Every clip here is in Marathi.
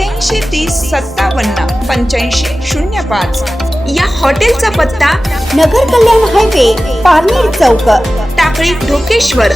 अठ्ठ्याऐंशी तीस सत्तावन्न पंच्याऐंशी शून्य पाच. या हॉटेलचा पत्ता नगर कल्याण हायवे पारनेर चौक टाकळी ढोकेश्वर.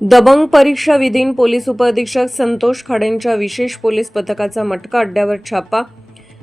दबंग परीक्षा विधीन पोलीस उपअधीक्षक संतोष खाडेंच्या विशेष पोलीस पथकाचा मटका अड्ड्यावर छापा.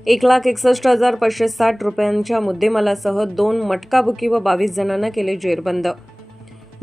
एक लाख एकसष्ट हजार पाचशे साठ रुपयांच्या मुद्देमालासह दोन मटकाबुकी व बावीस जणांना केले जेरबंद.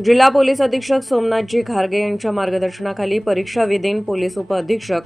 जिल्हा पोलीस अधीक्षक सोमनाथजी घारगे यांच्या मार्गदर्शनाखाली परीक्षा विधीन पोलीस उपअधीक्षक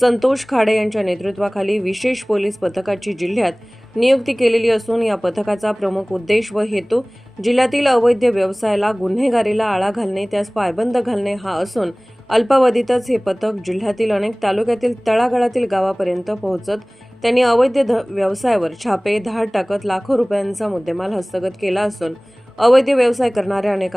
संतोष खाडे यांच्या नेतृत्वाखाली विशेष पोलीस पथकाची जिल्ह्यात नियुक्ती केलेली असून या पथकाचा प्रमुख उद्देश व हेतू जिल्ह्यातील अवैध व्यवसायाला गुन्हेगारीला आळा घालणे त्यास पायबंद घालणे हा असून अल्पावधीतच हे पथक जिल्ह्यातील अनेक तालुक्यातील तळागाळातील गावापर्यंत पोहोचत त्यांनी अवैध व्यवसायावर छापे धाड टाकत लाखो रुपयांचा मुद्देमाल हस्तगत केला असून अवैध व्यवसाय करणाऱ्या अनेक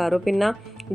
आरोपींना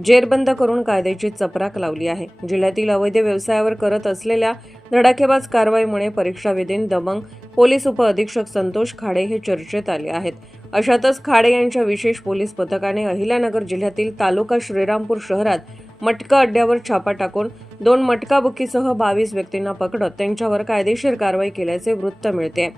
जेरबंद करून कायद्याची चपराक लावली आहे. जिल्ह्यातील अवैध व्यवसायावर करत असलेल्या धडाकेबाज कारवाईमुळे परीक्षाविधीन दबंग पोलीस उपअधीक्षक संतोष खाडे हे चर्चेत आले आहेत. अशातच खाडे यांच्या विशेष पोलीस पथकाने अहिल्यानगर जिल्ह्यातील तालुका श्रीरामपूर शहरात मटका अड्ड्यावर छापा टाकून दोन मटका बुकीसह बावीस व्यक्तींना पकडत त्यांच्यावर कायदेशीर कारवाई केल्याचे वृत्त मिळते.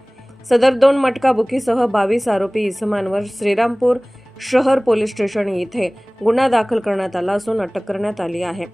सदर दोन मटका बुकीसह बावीस आरोपी इसमांवर श्रीरामपूर शहर पोलीस स्टेशन येथे गुन्हा दाखल करण्यात आला असून अटक करण्यात आली आहे.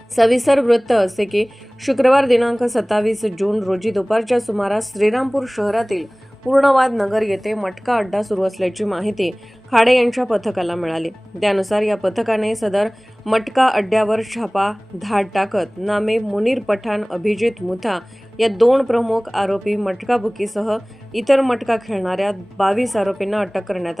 सविस्तर वृत्त असे की शुक्रवार दिनांक सत्तावीस जून रोजी दुपारच्या सुमारास श्रीरामपूर शहरातील पूर्णवाद नगर येथे मटका अड्डा सुरू असल्याची माहिती खाडे यांच्या पथकाला मिळाली. त्यानुसार या पथकाने सदर मटका अड्ड्यावर छापा धाड टाकत नामे मुनीर पठाण अभिजित मुथा या दोन प्रमुख आरोपी मटका बुकीसह इतर मटका खेळणाऱ्या बावीस आरोपींना अटक करण्यात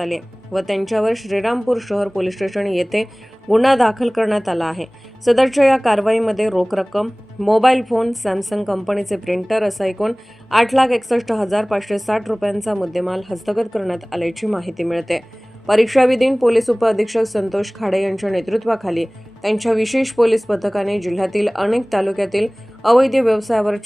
आली व त्यांच्यावर श्रीरामपूर शहर पोलीस स्टेशन येथे गुन्हा दाखल करण्यात आला आहे. सदरच्या या कारवाईमध्ये रोख रक्कम मोबाईल फोन सॅमसंग कंपनीचे प्रिंटर असा एकूण आठ लाख एकसष्ट हजार पाचशे साठ रुपयांचा मुद्देमाल हस्तगत करण्यात आल्याची माहिती मिळते. परीक्षाविधीन पोलीस उपअधीक्षक संतोष खाडे यांच्या नेतृत्वाखाली त्यांच्या विशेष पोलीस पथकाने जिल्ह्यातील अनेक तालुक्यातील अवैध व्यवसायावर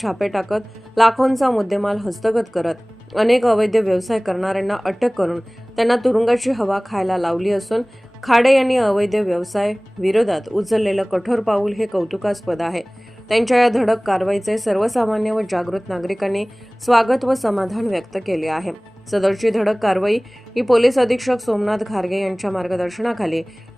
छापे टाकत लाखोंचा मुद्देमाल हस्तगत करत अनेक अवैध व्यवसाय करणाऱ्यांना अटक करून त्यांना तुरुंगाची हवा खायला लावली असून खाडे यांनी अवैध व्यवसाय विरोधात उचललेलं कठोर पाऊल हे कौतुकास्पद आहे. त्यांच्या या धडक कारवाईचे सर्वसामान्य व जागृत नागरिकांनी स्वागत व समाधान व्यक्त केले आहे. सदरची धडक कारवाई ही पोलीस अधीक्षक सोमनाथ खारगे यांच्या मार्गदर्शनाखाली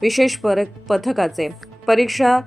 विशेष पर पथकाचे परीक्षा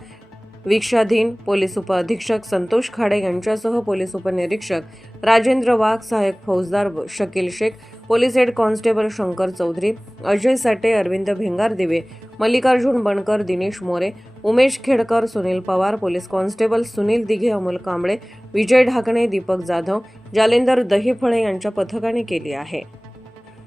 वीक्षाधीन पोलीस उपअधीक्षक संतोष खाडे यांच्यासह पोलीस उपनिरीक्षक राजेंद्र वाघ सहाय्यक फौजदार Shakeel Shaikh police head constable Shankar Chaudhari Ajay Sate Arvind Bhengar Dive Mallikarjun Bankar Dinesh More Umesh Khedkar Sunil Pawar police constable Sunil Dighe Amol Kamble Vijay Dhakane Deepak Jadhav Jalinder Dahiphale यांच्या पथकाने केली आहे.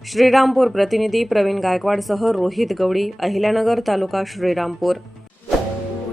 श्रीरामपूर प्रतिनिधी प्रवीण गायकवाडसह रोहित गवडी अहिल्यानगर तालुका श्रीरामपूर.